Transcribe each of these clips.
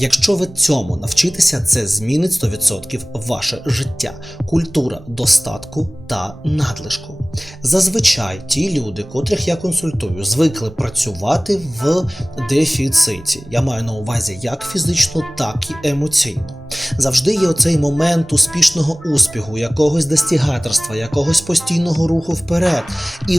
Якщо ви цьому навчитеся, це змінить 100% ваше життя, культура достатку та надлишку. Зазвичай ті люди, котрих я консультую, звикли працювати в дефіциті. Я маю на увазі як фізично, так і емоційно. Завжди є оцей момент успішного успіху, якогось достігаторства, якогось постійного руху вперед і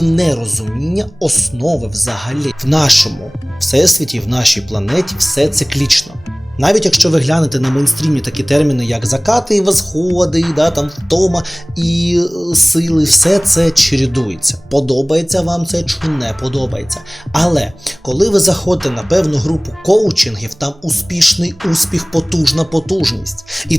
нерозуміння основи взагалі в нашому всесвіті, в нашій планеті все циклічно. Навіть якщо ви глянете на мейнстрімі такі терміни, як закати і восходи, да, там втома і е, сили, все це чередується. Подобається вам це чи не подобається. Але коли ви заходите на певну групу коучингів, там успішний успіх, потужна потужність. І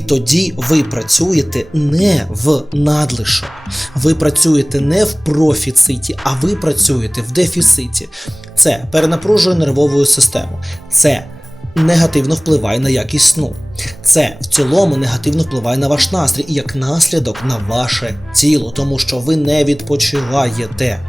тоді ви працюєте не в надлишок, ви працюєте не в профіциті, а ви працюєте в дефіциті. Це перенапружує нервову систему. Це негативно впливає на якість сну. Це в цілому негативно впливає на ваш настрій і як наслідок на ваше тіло, тому що ви не відпочиваєте.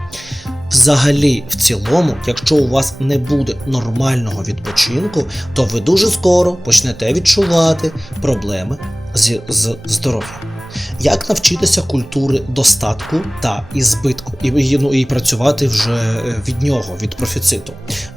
Взагалі, в цілому, якщо у вас не буде нормального відпочинку, то ви дуже скоро почнете відчувати проблеми з, з здоров'ям. Як навчитися культури достатку та і, і, ну, і працювати вже від нього, від профіциту?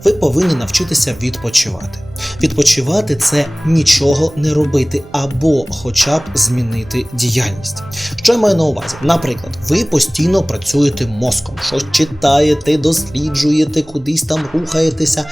Ви повинні навчитися відпочивати. Відпочивати це нічого не робити або хоча б змінити діяльність. Що я маю на увазі? Наприклад, ви постійно працюєте мозком, щось читаєте, досліджуєте, кудись там рухаєтеся.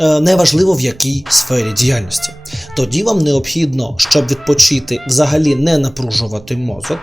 е, Неважливо в якій сфері діяльності. Тоді вам необхідно, щоб відпочити, взагалі не напружувати мозок,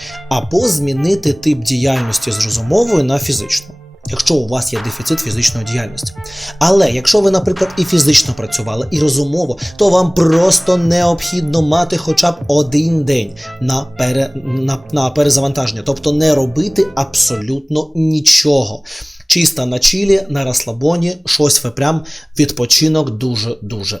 або змінити тип діяльності з розумової на фізичну. Якщо у вас є дефіцит фізичної діяльності. Але якщо ви, наприклад, і фізично працювали, і розумово, то вам просто необхідно мати хоча б один день на, пере, на, на перезавантаження, тобто не робити абсолютно нічого. Чисто на чилі, на розслабоні, щось ви прям відпочинок дуже-дуже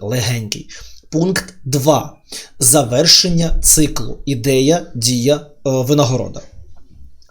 легенький. Пункт 2. Завершення циклу. Ідея, дія, е, винагорода.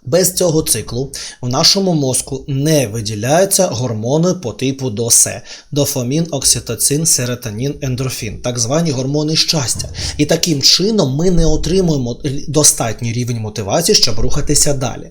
Без цього циклу в нашому мозку не виділяються гормони по типу ДОСЕ – дофамін, окситоцин, серотонін, ендорфін, так звані гормони щастя. І таким чином ми не отримуємо достатній рівень мотивації, щоб рухатися далі.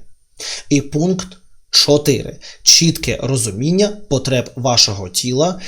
І пункт 4. Чітке розуміння потреб вашого тіла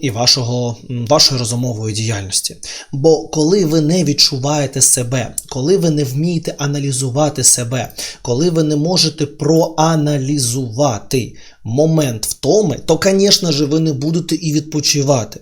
і вашого, вашої розумової діяльності. Бо коли ви не відчуваєте себе, коли ви не вмієте аналізувати себе, коли ви не можете проаналізувати момент втоми, то, звісно ж, ви не будете і відпочивати.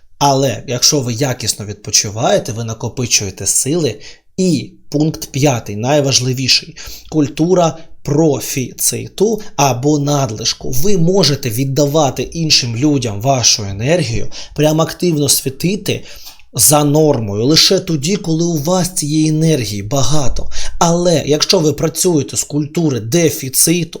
Але якщо ви якісно відпочиваєте, ви накопичуєте сили. І пункт п'ятий, найважливіший культура профіциту або надлишку. Ви можете віддавати іншим людям вашу енергію, прям активно світити за нормою лише тоді, коли у вас цієї енергії багато. Але якщо ви працюєте з культури дефіциту,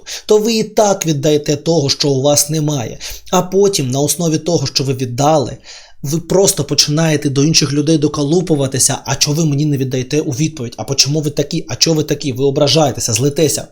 то ви і так віддаєте того, що у вас немає. А потім, на основі того, що ви віддали, ви просто починаєте до інших людей доколупуватися, а чого ви мені не віддаєте у відповідь? А чому ви такі? А чого ви такі? Ви ображаєтеся, злитеся.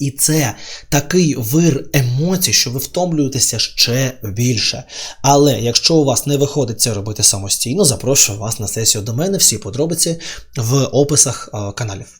І це такий вир емоцій, що ви втомлюєтеся ще більше. Але якщо у вас не виходить це робити самостійно, запрошую вас на сесію до мене. Всі подробиці в описах е, каналів.